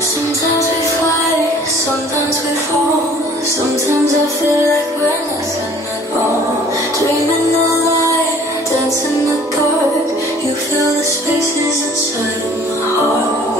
Sometimes we fly, sometimes we fall. Sometimes I feel like we're nothing at all. Dreaming the light, dancing the dark. You fill the spaces inside of my heart.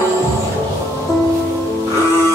Mm.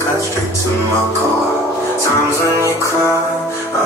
Cut straight to my core.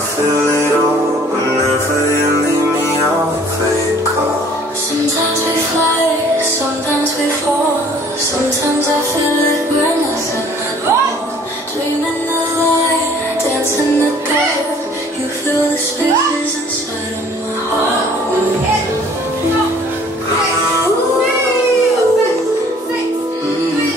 Feel it all. Whenever you leave me, call. Sometimes we fly, sometimes we fall. Sometimes I feel like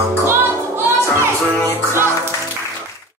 my core. Times when you cry,